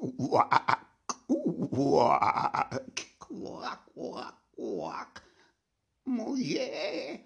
Квак, квак, квак, квак, квак. Mulher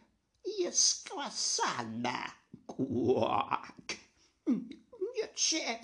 esclassada. Quack. Це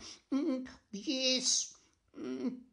єс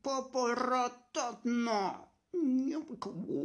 поворотно.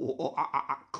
Quack,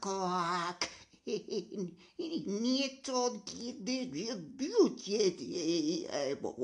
quack. Не тонкий дебют его.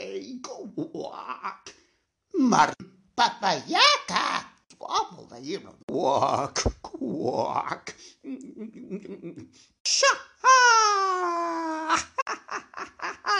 Biucie Quack. Mar papayaka. Quack, quack. Sha.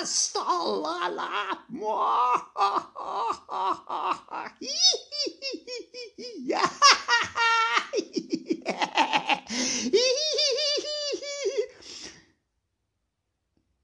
Stalala.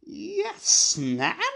Jasnem. Stopoj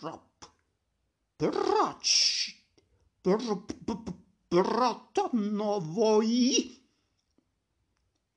brop. Brocz. Brotonowoi.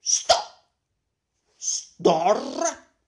Sto. Stor.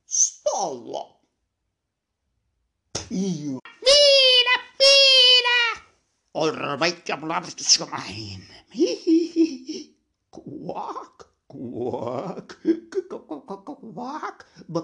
Stolo. Pira, pira. Orveit jag blivit skein. Quack, quack, quack, ba,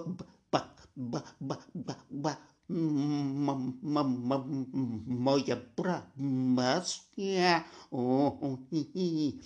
moja promocja. O, o, hi, hi.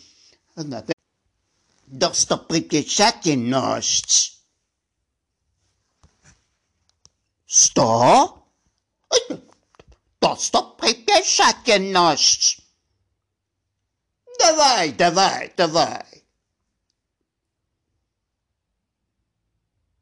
Dostoprypieczatyność. Sto? Dostoprypieczatyność. Dawaj, dawaj, dawaj.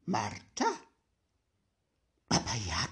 Marta? Baba ja?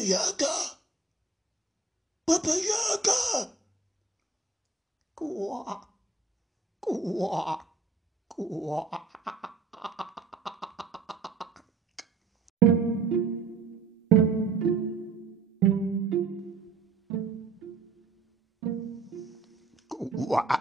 Baba Yaga. Baba Yaga. Quack, quack, quack. Quack,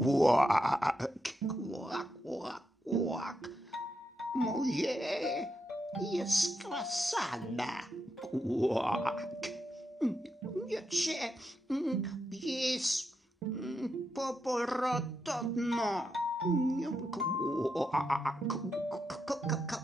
quack, quack, quack, quack. Oh, yeah. яскрасана. Как? Це єс поворотно.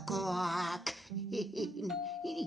Как?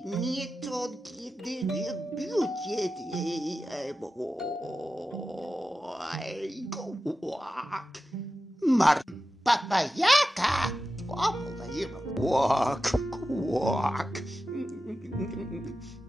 Не тот дебют. Мар, папаяка, помолвок.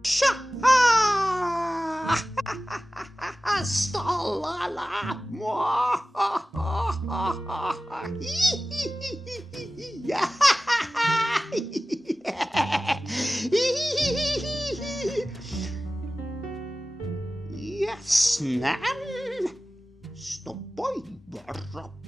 Sha. Stalala. Jasnem. Stopoj brop.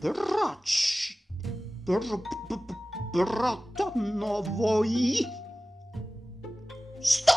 Brocz. Br- brata Novoji. Sto!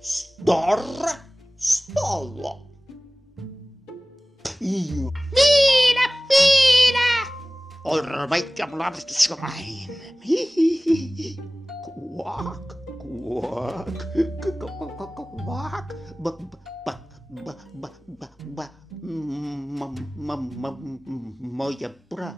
Stora stalla. Pio. Minä, minä! Orveikka blaskismain. Kuak, kuak, kuak, ba, ba, ba, ba, ba, ba, ma, mm, ma, ma, moja bra,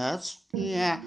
Московские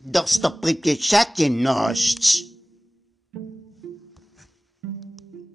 достопримечательность.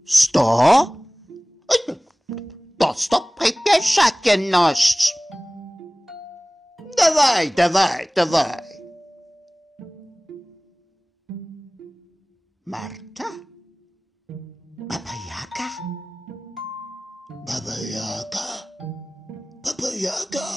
Что? Достопримечательность. Давай, давай, давай. Марта? Баба Яга? Баба а Яга. Papa Yaga.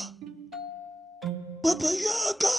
Papa Yaga.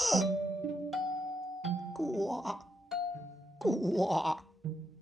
Quack, quack,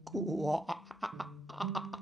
quack.